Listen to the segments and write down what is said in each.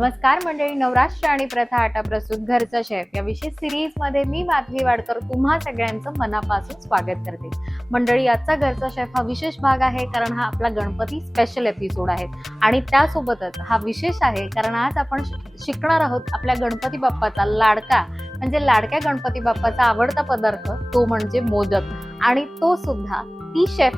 नमस्कार मंडळी नवराष्ट्र आणि प्रथा आटा प्रस्तुत घरचा शेफ. या विशेष सिरीजमध्ये मी माधवी वाडकर तुम्हा सगळ्यांचं मनापासून स्वागत करते. मंडळी आजचा घरचा शेफ हा विशेष भाग आहे कारण हा आपला गणपती स्पेशल एपिसोड आहे. आणि त्यासोबतच हा विशेष आहे कारण आज आपण शिकणार आहोत आपल्या गणपती बाप्पाचा लाडका. म्हणजे लाडक्या गणपती बाप्पाचा आवडता पदार्थ तो म्हणजे मोदक. आणि तो सुद्धा ती शेफ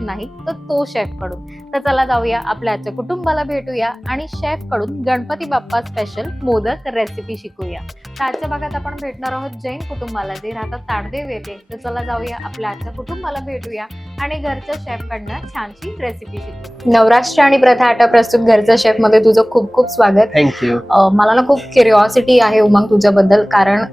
नाही तर तो शेफकडून तर चला जाऊया आपल्या आजच्या कुटुंबाला भेटूया आणि शेफकडून गणपती बाप्पा स्पेशल मोदक रेसिपी शिकूया. तर आजच्या भागात आपण भेटणार आहोत जैन कुटुंबाला जे राहतात ताडदेव येते तर चला जाऊया आपल्या आजच्या कुटुंबाला भेटूया आणि घरच्या शेफ कडनं छानशी रेसिपी शिकू नवराष्ट्र आणि प्रथा आटा प्रस्तुत घरच्या शेफमध्ये तुझं खूप खूप स्वागत. थँक्यू मला ना खूप क्युरिओसिटी आहे उमंग तुझ्याबद्दल कारण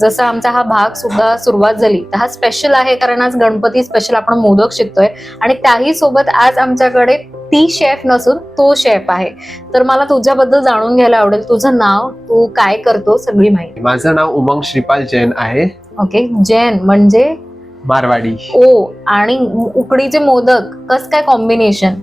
जसं आमचा हा भाग सुद्धा सुरुवात झाली तर हा स्पेशल आहे कारण आज गणपती स्पेशल आपण मोदक शिकतोय. आणि त्याही सोबत आज आमच्याकडे ती शेफ नसून तो शेफ आहे. तर मला तुझ्याबद्दल जाणून घ्यायला आवडेल. तुझं नाव तू काय करतो सगळी माहिती. माझं नाव उमंग श्रीपाल जैन आहे. ओके जैन म्हणजे? मारवाडी. ओ आणि उकडीचे मोदक कस काय कॉम्बिनेशन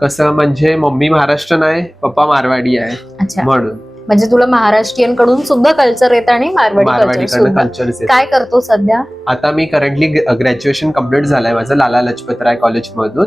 कसं म्हणजे मम्मी महाराष्ट्रन आहे पप्पा मारवाडी आहे अच्छा. म्हणून. म्हणजे तुला महाराष्ट्रीयनकडून सुद्धा कल्चर येतं आणि मारवाडी कल्चर काय करतो सध्या? आता मी करंटली ग्रॅज्युएशन कंप्लीट झालंय माझं लाला लजपत राय कॉलेज मधून.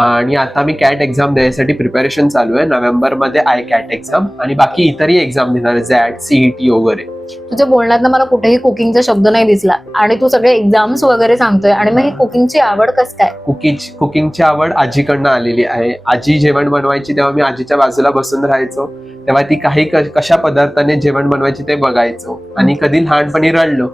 आणि आता मी कॅट एक्झाम द्यायसाठी प्रिपरेशन चालू आहे. नोव्हेंबरमध्ये आहे कॅट एक्झाम आणि बाकी इतरही एक्झाम देणार झॅट सीईटी वगैरे. तुझ्या बोलण्यात मला कुठेही कुकिंगचा शब्द नाही दिसला. आणि तू सगळे एक्झाम्स वगैरे सांगतोय. आणि मग ही कुकिंगची आवड कस काय? कुकिंग कुकिंगची आवड आजीकडनं आलेली आहे. आजी जेवण बनवायची तेव्हा मी आजीच्या बाजूला बसून राहायचो. तेव्हा ती काही कशा पदार्थाने जेवण बनवायची ते बघायचो. आणि कधी लहानपणी रडलो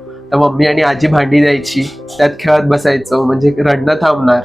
तर मम्मी आणि आजी भांडी द्यायची. त्यात खेळत बसायचो. म्हणजे रडणं थांबणार.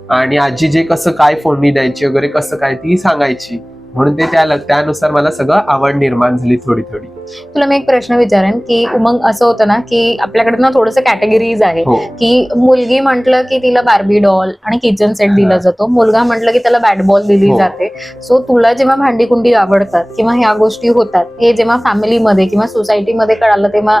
आणि आजी जे कसं काय फोडणी द्यायची वगैरे कसं काय ती सांगायची. म्हणून ते त्या त्यानुसार मला सगळं आवड निर्माण झाली थोडी थोडी. तुला मी एक प्रश्न विचारेन की मग असं होतं ना की आपल्याकडे ना थोडंसं कॅटेगरीज आहे हो. की मुलगी म्हटलं की तिला बार्बी डॉल आणि किचन सेट दिला. जातो. मुलगा म्हटलं की त्याला बॅट बॉल दिली हो. जाते. सो तुला जेव्हा भांडी कुंडी आवडतात किंवा ह्या गोष्टी होतात हे जेव्हा फॅमिलीमध्ये किंवा सोसायटीमध्ये कळालं तेव्हा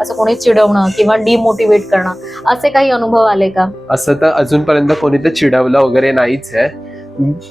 असं कोणी चिडवणं किंवा डिमोटिवेट करणं असे काही अनुभव आले का? असं तर अजूनपर्यंत कोणी तर चिडवलं वगैरे नाहीच आहे.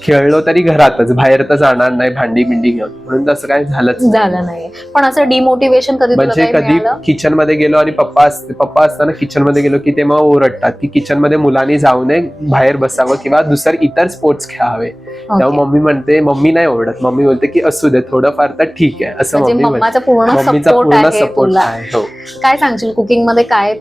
खेळलो तरी घरातच बाहेर तर जाणार नाही भांडी बिंडी घेऊन. म्हणून तसं काय झालंच. झालं नाही. पण असं डिमोटिवेशन कधी म्हणजे कधी किचनमध्ये गेलो आणि पप्पा असते पप्पा असताना किचनमध्ये गेलो की ते मग ओरडतात की किचनमध्ये मुलांनी जाऊ नये बाहेर बसावं किंवा दुसरं इतर स्पोर्ट्स खेळावे. तेव्हा. मम्मी म्हणते मम्मी नाही ओरडत. मम्मी बोलते की असू दे थोडंफार तर ठीक आहे. असं म्हणजे मम्मी मम्माचा पूर्ण मम्मीचा सपोर्ट पूर्ण आहे सपोर्ट तुला. आहे हो. काय सांगशील कुकिंगमध्ये काय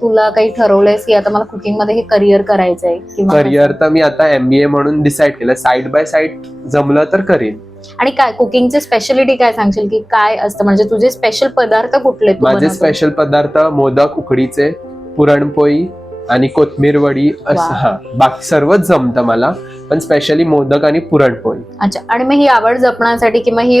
तुला काही ठरवलंयस की आता मला कुकिंगमध्ये हे करिअर करायचंय करिअर तर मी आता एमबीए म्हणून डिसाईड केलं. साईड बाय साईड जमलं तर करीन आणि काय कुकिंगची स्पेशालिटी काय सांगशील की काय असतं म्हणजे तुझे स्पेशल पदार्थ कुठले माझे? स्पेशल पदार्थ मोदक उकडीचे पुरणपोळी आणि कोथमीर वडी असं. हा बाकी सर्वच जमतं मला पण स्पेशली मोदक आणि पुरणपोळी अच्छा आणि मग ही आवड जपण्यासाठी किंवा ही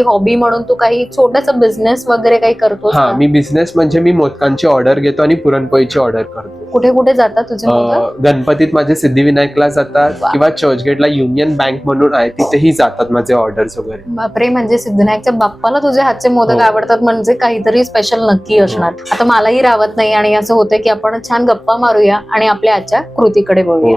हॉबी म्हणून तू काही छोटस बिझनेस वगैरे काही करतोस हा? मी बिझनेस म्हणजे मी मोदकांची ऑर्डर घेतो आणि पुरणपोळीची ऑर्डर करतो कुठे कुठे जातात तुझे मोदक? अं, गणपतीत माझे सिद्धिविनायकला जातात वा. किंवा चर्चगेटला युनियन बँक म्हणून आहे तिथेही जातात माझे ऑर्डर्स वगैरे बापरे म्हणजे सिद्धनायकच्या बाप्पाला तुझे हातचे मोदक हो. आवडतात म्हणजे काहीतरी स्पेशल नक्की असणार आता मलाही राहत नाही आणि असं होतं की आपण छान गप्पा मारूया आणि आपल्या आजच्या कृतीकडे वळूया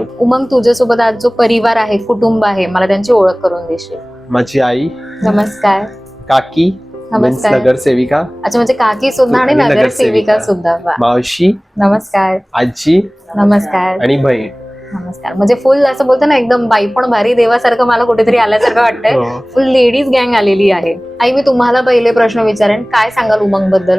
हो. उमंग तुझ्यासोबत आज जो परिवार आहे कुटुंब आहे मला त्यांची ओळख करून देशील. माझी आई नमस्कार. काकी नमस्कार. नगरसेविका. अच्छा म्हणजे काकी सुद्धा आणि नगरसेविका. सुद्धा. मावशी नमस्कार. आजी नमस्कार. आणि बहीण. नमस्कार. म्हणजे फुल असं बोलतो ना एकदम बाई पण भारी देवासारखं मला कुठेतरी आल्यासारखं वाटतंय. फुल लेडीज गँग आलेली आहे. आई मी तुम्हाला पहिले प्रश्न विचारेन काय सांगाल उमंगबद्दल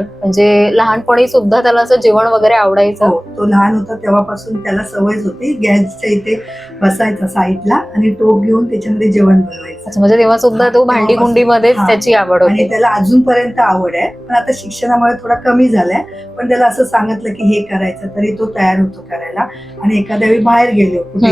म्हणजे लहानपणी सुद्धा त्याला असं जेवण वगैरे आवडायचं? हो तो लहान होता तेव्हापासून त्याला सवयच होती गॅसच्या इथे बसायचा साईडला आणि टोप घेऊन त्याच्यामध्ये जेवण बनवायचं. म्हणजे तेव्हा सुद्धा तो भांडी कुंडीमध्येच. त्याची आवड आणि होती त्याला अजूनपर्यंत आवड आहे. पण आता शिक्षणामुळे थोडा कमी झालाय. पण त्याला असं सांगितलं की हे करायचं तरी तो तयार होतो करायला. आणि एखाद्या वेळी बाहेर गेलो कुठे?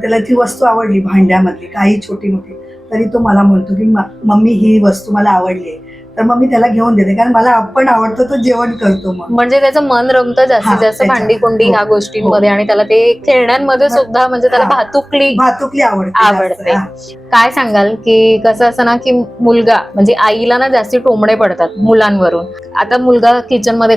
त्याला ती वस्तू आवडली भांड्यामधली काही छोटी मोठी तरी तो मला म्हणतो की "म- मम्मी ही वस्तू मला आवडली तर मग मी त्याला घेऊन देते कारण मला आपण आवडतो तो जेवण करतो मग म्हणजे त्याचं मन रमतं जास्तीत हा, जास्त. भांडी कुंडी ह्या हो, गोष्टींमध्ये आणि त्याला ते खेळण्यांमध्ये हा. सुद्धा म्हणजे त्याला हा. भातुकली भातुकली आवडते जास्त. आवडते. हा. काय सांगाल की कसं असं ना की मुलगा म्हणजे आईला ना जास्ती टोमणे पडतात मुलांवरून आता मुलगा किचनमध्ये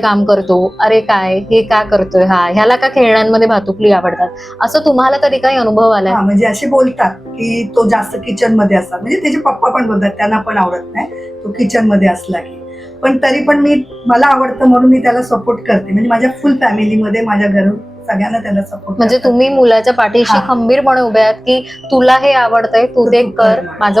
काम करतो अरे काय हे का करतोय हा ह्याला का खेळण्यांमध्ये भातुकली आवडतात असं तुम्हाला कधी काही अनुभव आलाय हा म्हणजे असे बोलतात की तो जास्त किचनमध्ये असतात म्हणजे त्याचे पप्पा पण बोलतात त्यांना पण आवडत नाही तो किचनमध्ये असला की पण तरी पण मी मला आवडतं म्हणून मी त्याला सपोर्ट करते. म्हणजे माझ्या फुल फॅमिलीमध्ये माझ्या घरून सगळ्यांना त्याला सपोर्ट म्हणजे तुम्ही मुलाच्या पाठीशी. खंबीरपणे उभे आहात की तुला हे आवडतंय तू ते कर. माझा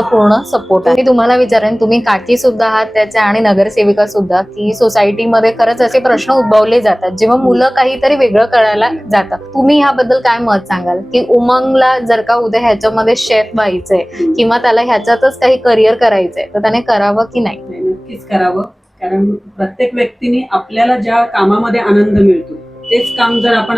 पूर्ण सपोर्ट आहे. मी तुम्हाला विचारेन तुम्ही काकी सुद्धा आहात त्याच्या आणि नगरसेविका सुद्धा की सोसायटीमध्ये खरंच असे प्रश्न उद्भवले जातात. जेव्हा मुलं काहीतरी वेगळं करायला जातात. तुम्ही ह्याबद्दल काय मत सांगाल? की उमंगला जर का उद्या ह्याच्यामध्ये शेफ व्हायचंय किंवा त्याला ह्याच्यातच काही करिअर करायचंय तर त्याने करावं की नाही, नक्कीच करावं कारण प्रत्येक व्यक्तीने आपल्याला ज्या कामामध्ये आनंद मिळतो तेच काम जर आपण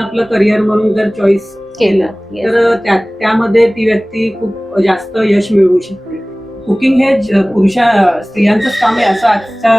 आपलं करिअर म्हणून जर चॉईस केलं. तर त्या त्यामध्ये ती व्यक्ती खूप जास्त यश मिळवू शकते कुकिंग हे पुरुषा स्त्रियांचंच काम आहे असं आजच्या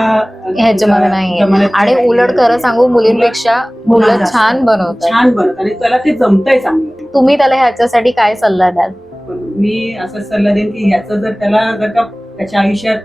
ह्याच्यामध्ये. जमान्यात आणि नाही. उलट खरं सांगू मुलींपेक्षा मुलं. छान बनवतात छान बनत आणि त्याला ते जमतंय चांगलं तुम्ही त्याला ह्याच्यासाठी काय सल्ला द्याल मी असं सल्ला देईन की ह्याचं जर त्याला जर का त्याच्या आयुष्यात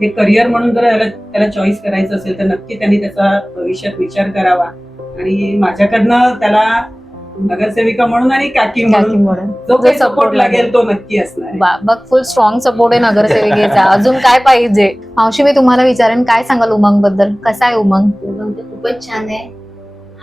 हे, करिअर म्हणून जर याला- त्याला चॉईस करायचं असेल तर नक्की त्यांनी त्याचा भविष्यात विचार करावा. आणि माझ्याकडनं त्याला नगरसेविका म्हणून आणि काकी काकी म्हणून. जो काही सपोर्ट लागेल. तो नक्की असणार आहे. वा बघ फुल स्ट्रॉंग सपोर्ट आहे नगरसेविकेचा. अजून काय पाहिजे? मावशी मी तुम्हाला विचारेन काय सांगाल उमंगबद्दल कसा आहे उमंग तर खूपच छान आहे.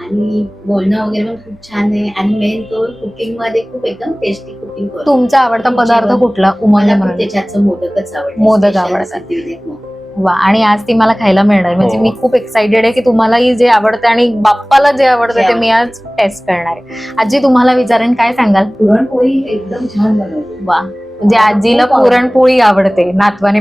आणि बोलणं वगैरे पण खूप छान आहे आणि मेन तो कुकिंगमध्ये खूप एकदम टेस्टी कुकिंग करतो तुमचा आवडता पदार्थ. कुठला उमंग मला खूप म्हणून त्याच्याचं मोदकच आवडतं मोदक Special आवडतात. मोदक. वा आणि आज ती मला खायला मिळणार म्हणजे हो. मी खूप एक्साइटेड आहे की तुम्हालाही जे आवडतं आणि बाप्पाला जे आवडतं ते मी आज टेस्ट करणार आहे आजी तुम्हाला विचारेन काय सांगाल पुरणपोळी एकदम छान बनवते वा म्हणजे आजीला. पुरणपोळी आवडते नातवाने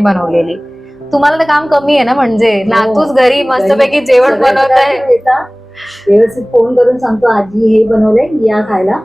बनवलेली तुम्हाला तर काम कमी आहे ना म्हणजे नातूच घरी मस्तपैकी जेवण सगळे बनवत आहे पदार्थ येतात. व्यवस्थित फोन करून सांगतो आजी हे बनवलंय या खायला.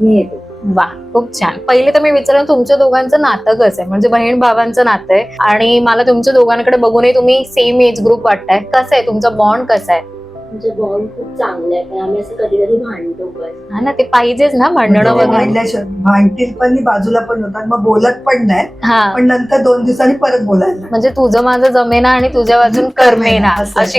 मी येते. वा खूप छान. पहिले तर मी विचारेन तुमच्या दोघांचं नातं कसं आहे? म्हणजे बहीण भावांचं नातं आहे. आणि मला तुमच्या दोघांकडे बघूनही तुम्ही सेम एज ग्रुप वाटताय. कसं आहे? तुमचा बॉन्ड कसा आहे? म्हणजे बॉन्ड खूप चांगलं आहे. पण आम्ही असं कधी कधी भांडतो पण. हा ना ते पाहिजेच ना भांडणं म्हणजे वगैरे. भांडतील पण बाजूला पण होतात. मग बोलत पण नाही. हा. पण नंतर दोन दिवसांनी परत बोलायला म्हणजे तुझं माझं जमेना आणि तुझ्या वाचून करमेना असं अशी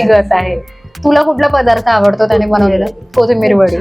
आहे. गत आहे. तुला कुठला पदार्थ आवडतो त्याने बनवलेला कोथिंबीर वडी.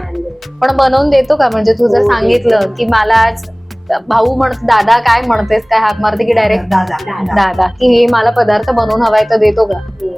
पण बनवून देतो का म्हणजे तू जर हो, सांगितलं. की मला आज भाऊ म्हण दादा काय म्हणतेस काय हाक मारते की डायरेक्ट दादा दादा. की हे मला पदार्थ बनवून हवाय तर देतो का हो.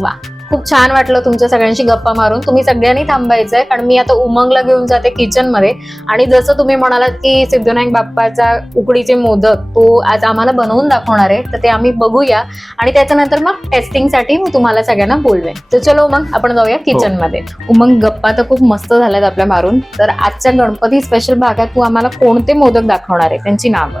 वा खूप छान वाटलं तुमच्या सगळ्यांशी गप्पा मारून. तुम्ही सगळ्यांनी थांबायचंय कारण मी आता उमंगला घेऊन जाते किचनमध्ये आणि जसं तुम्ही म्हणालात की सिद्धविनायक बाप्पाचा उकडीचे मोदक तो आज आम्हाला बनवून दाखवणार आहे तर ते आम्ही बघूया. आणि त्याच्यानंतर मग टेस्टिंगसाठी मी तुम्हाला सगळ्यांना बोलवेन. तर चलो मग आपण जाऊया किचनमध्ये उमंग गप्पा तर खूप मस्त झाल्यात आपल्या मारून. तर आजच्या गणपती स्पेशल भागात तू आम्हाला कोणते मोदक दाखवणार आहे? त्यांची नावं.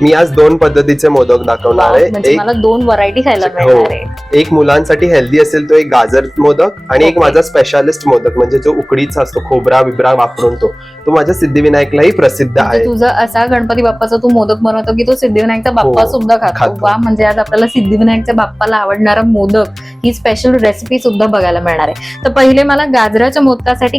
मी आज दोन पद्धतीचे मोदक दाखवणार आहे. म्हणजे मला दोन व्हरायटी खायला हो. मिळणार आहे. एक मुलांसाठी हेल्दी असेल तो एक गाजर मोदक आणि एक. माझा स्पेशालिस्ट मोदक म्हणजे जो उकडीचा असतो खोबरा बिबरा वापरून तो. तो माझ्या सिद्धिविनायकलाही प्रसिद्ध म्हणजे आहे. तुझा असा गणपती बाप्पाचा तू मोदक बनवतो की तो सिद्धिविनायकचा बाप्पा हो, सुद्धा खातो. वा म्हणजे आज आपल्याला सिद्धिविनायकच्या बाप्पाला आवडणारा मोदक ही स्पेशल रेसिपी सुद्धा बघायला मिळणार आहे. तर पहिले मला गाजराच्या मोदकासाठी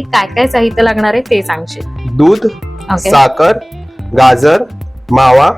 काय काय साहित्य लागणार आहे ते सांगशील? दूध साखर गाजर मावा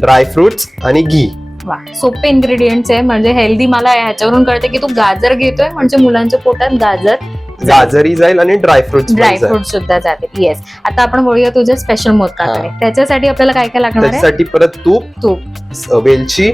ड्रायफ्रुट्स आणि घी. वा सोपे इन्ग्रेडियंट्स आहे. म्हणजे हेल्दी मला ह्याच्यावरून कळते की तू गाजर घेतोय म्हणजे मुलांच्या पोटात गाजर गाजरही जाईल आणि ड्रायफ्रुट्स ड्रायफ्रुट सुद्धा जाते येस आता आपण बोलूया तुझ्या स्पेशल मोदकाकडे हा. त्याच्यासाठी आपल्याला काय काय लागणार आहे? त्याच्यासाठी परत तूप तूप. वेलची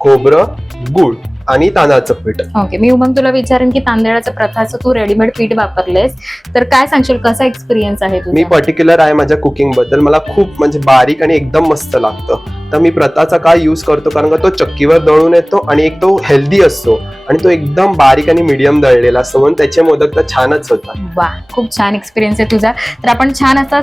खोबरं गुळ. आणि तांदळाचं पीठ. ओके मी मग तुला विचारेन की तांदळाचं प्रथाचं तू रेडीमेड पीठ वापरलेस तर काय सांगशील कसा एक्सपिरियन्स आहे मी पर्टिक्युलर आहे माझ्या कुकिंगबद्दल. मला खूप म्हणजे बारीक आणि एकदम मस्त लागतं. तर मी प्रताचा काय यूज करतो कारण का तो चक्कीवर दळून येतो आणि एक तो हेल्दी असतो आणि तो एकदम बारीक आणि मिडियम दळलेला असतो. म्हणून त्याचे मोदक तर छानच होतात. वा खूप छान एक्सपिरियन्स आहे तुझा. तर आपण छान असं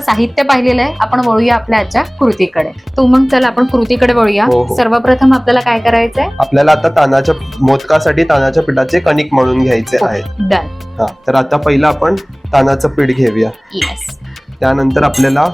साहित्य पाहिलेलं आहे. आपण वळूया आपल्या आजच्या कृतीकडे. तो मग चला आपण कृतीकडे वळूया. हो, हो. सर्वप्रथम आपल्याला काय करायचंय? आपल्याला आता तांदळाच्या मोदकासाठी तांदळाच्या पिठाचे कणिक म्हणून घ्यायचे आहेत. डन हा तर आता पहिलं आपण तांदळाचं पीठ घेऊया. येस त्यानंतर आपल्याला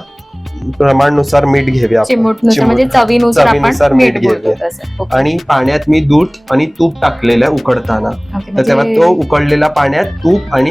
प्रमाणानुसार मीठ घेऊया आपण. चिमूटनुसार चिमूट. म्हणजे चवीनुसार चवीनुसार आपण मीठ मीठ बोलतो घेऊया. तसं. ओके. आणि पाण्यात मी दूध आणि तूप टाकलेलं आहे उकडताना. ओके, तर तेव्हा म्हणजे- तो उकडलेला पाण्यात तूप आणि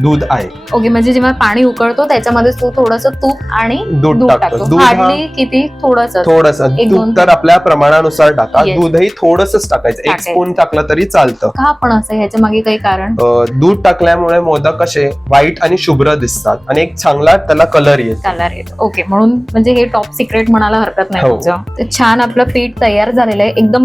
दूध आहे. ओके म्हणजे जेव्हा पाणी उकळतो त्याच्यामध्ये तू थोडस तूप आणि दूध दूध टाकतो. टाकतो. दूध हा हार्डली किती? थोडस. थोडस. एक दोन- तूप तर आपल्या प्रमाणानुसार टाका. Yes. दूधही थोडस टाकायचं. एक टाकायचं. स्पून टाकलं तरी चालतं. का पण असं? ह्याच्या मागे काही कारण? अं, दूध टाकल्यामुळे मोदक कसे व्हाईट आणि शुभ्र दिसतात. आणि एक चांगला त्याला कलर येतो. कलर येतो. ओके. म्हणून म्हणजे हे टॉप सिक्रेट म्हणायला हरकत नाही हो. तुझं तर छान आपलं पीठ तयार झालेलं आहे. एकदम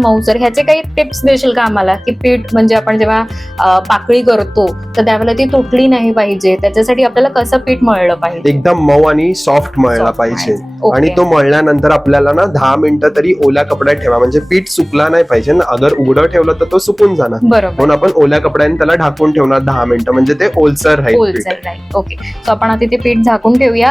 मऊसर. ह्याचे काही टिप्स देशील का आम्हाला? की पीठ म्हणजे आपण जेव्हा अं, पाकळी करतो तर त्यावेळेला ती तुटली नाही पाहिजे. त्याच्यासाठी आपल्याला कसं पीठ मळलं पाहिजे? एकदम मऊ आणि सॉफ्ट मळला Soft पाहिजे. मळायचं. आणि तो मळल्यानंतर आपल्याला ना दहा मिनिटं तरी ओल्या कपड्यात ठेवा. म्हणजे पीठ सुकला नाही पाहिजे. ना अगर उघडं ठेवलं तर तो सुकून जाणार. बरोबर. म्हणून आपण ओल्या कपड्याने त्याला ढाकून ठेवणार दहा मिनिटं. म्हणजे ते ओलसर राहील पीठ. होलसेल राईट ओके सो आपण आता ते पीठ झाकून ठेवूया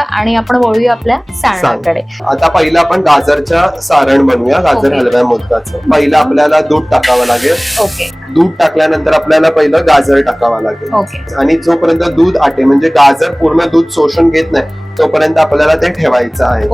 आणि आपण वळूया आपल्या सारणाकडे. आता पहिलं आपण गाजरच्या सारण बनवूया गाजर. हलव्या मोदकाचं. पहिलं आपल्याला दूध टाकावं लागेल. ओके. दूध टाकल्यानंतर आपल्याला पहिलं गाजर टाकावं लागेल. आणि जोपर्यंत दूध आटे म्हणजे गाजर पूर्ण दूध शोषून घेत नाही तोपर्यंत आपल्याला ते ठेवायचं आहे.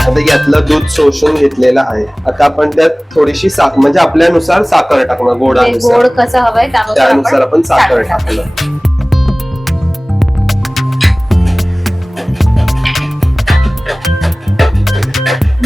आता यातलं दूध शोषून घेतलेलं आहे. आता आपण त्यात थोडीशी साख म्हणजे आपल्यानुसार साखर टाकणार ते गोडानुसार. गोड कसं हवंय त्यानुसार आपण साखर टाकलं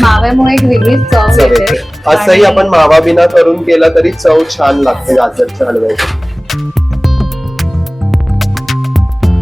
माव्यामुळे एक वेगळीच चव चव येते. येते. असंही आणि- आपण मावा बिना करून केला तरी चव छान लागते गाजरच्या हलव्याची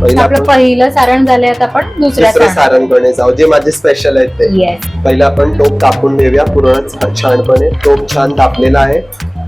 पहिलं आपलं आपण पहिलं सारण झालंय आता आपण दुसऱ्या दुसरं सारण. जाऊ. जे माझे स्पेशल आहेत ते. येस पहिलं आपण टोप तापून घेऊया पूर्ण छा- छानपणे. टोप छान तापलेला आहे.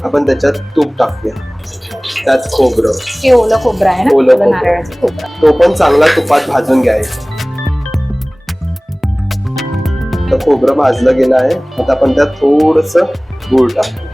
आपण त्याच्यात तूप टाकूया. त्यात खोबरं. ते ओलं खोबरं आहे ना? ओलं ओलं खोबरं. नारळाचं खोबरं. तो पण चांगला तुपात भाजून घ्यायचा. तर खोबरं भाजलं गेलं आहे. आता आपण त्यात थोडस गुळ टाकू.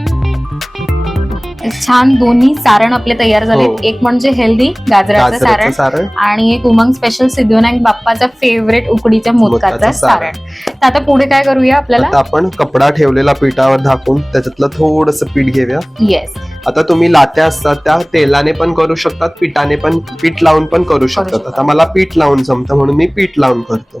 छान दोन्ही सारण आपले तयार झाले हो. एक म्हणजे हेल्दी गाजराचं सारण आणि एक उमंग स्पेशल सिद्धिविनायक बाप्पाचा फेवरेट उकडीच्या मोदकाचं सारण. तर आता पुढे काय करूया आपल्याला? आपण कपडा ठेवलेला पिठावर झाकून त्याच्यातलं थोडस पीठ घेऊया. येस आता तुम्ही लात्या असतात त्या तेलाने पण करू शकतात पिठाने पण पीठ लावून पण करू शकतात. आता मला पीठ लावून जमतं म्हणून मी पीठ लावून करतो.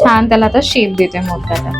छान त्याला आता शेप देते मोदकाचा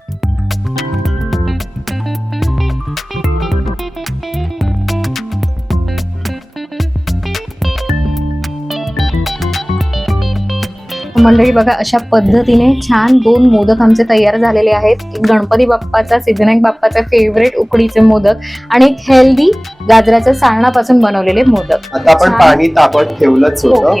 मंडळी बघा अशा पद्धतीने छान दोन मोदक आमचे तयार झालेले आहेत. एक गणपती बाप्पाचा सिद्धनायक बाप्पाचा फेवरेट उकडीचे मोदक आणि एक हेल्दी गाजराच्या सारणापासून बनवलेले मोदक. आता आपण. पाणी तापत ठेवलंच होतं.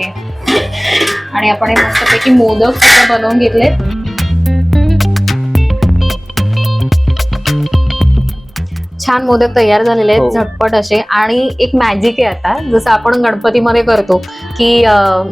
आणि आपण हे मस्तपैकी मोदक सुद्धा बनवून घेतले छान मोदक तयार झालेले आहेत हो. झटपट असे. आणि एक मॅजिक आहे आता जसं आपण गणपतीमध्ये करतो की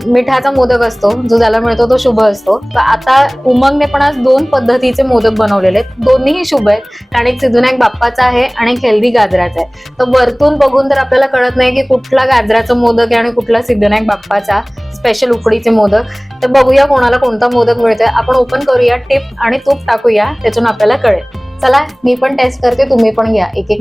मिठाचा मोदक असतो जो ज्याला मिळतो तो शुभ असतो. तर आता उमंगने पण आज दोन पद्धतीचे मोदक बनवलेले आहेत. दोन्हीही शुभ आहेत. कारण एक सिद्धुनायक बाप्पाचा आहे आणि एक हेल्दी गाजराचा आहे. तर वरतून बघून तर आपल्याला कळत नाही की कुठला गाजराचा मोदक आहे आणि कुठला सिद्धनायक बाप्पाचा स्पेशल उकडीचे मोदक. तर बघूया कोणाला कोणता मोदक मिळतोय. आपण ओपन करूया टिप आणि तूप टाकूया त्यातून आपल्याला कळेल. चला मी पण टेस्ट करते तुम्ही पण घ्या एक एक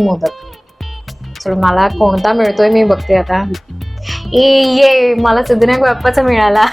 मोदक. चल मला कोणता मिळतोय मी बघते आता. ए ये मला सिद्धनायक बाप्पाचा मिळाला.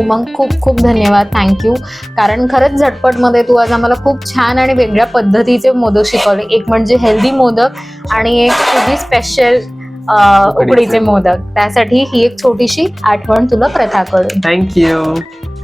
उमंग खूप खूप धन्यवाद. थँक्यू कारण खरंच झटपटमध्ये तू आज आम्हाला खूप छान आणि वेगळ्या पद्धतीचे मोदक शिकवले. एक म्हणजे हेल्दी मोदक आणि एक तुझी स्पेशल उकडीचे मोदक. त्यासाठी ही एक छोटीशी आठवण तुला प्रथाकडून थँक्यू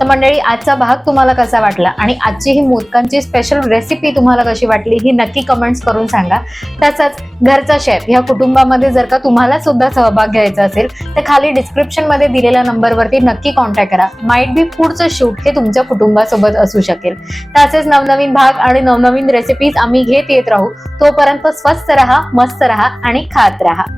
तर मंडळी आजचा भाग तुम्हाला कसा वाटला? आणि आजची ही मोदकांची स्पेशल रेसिपी तुम्हाला कशी वाटली ही नक्की कमेंट्स करून सांगा. तसंच घरचा शेफ ह्या कुटुंबामध्ये जर का तुम्हाला सुद्धा सहभाग घ्यायचा असेल तर खाली डिस्क्रिप्शनमध्ये दिलेल्या नंबरवरती नक्की कॉन्टॅक्ट करा. माइट बी फूडचं शूट हे तुमच्या कुटुंबासोबत असू शकेल. तसेच नवनवीन भाग आणि नवनवीन रेसिपीज आम्ही घेत येत राहू. तोपर्यंत स्वस्त रहा मस्त रहा आणि खात रहा.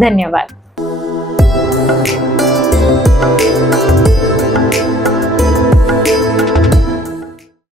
धन्यवाद.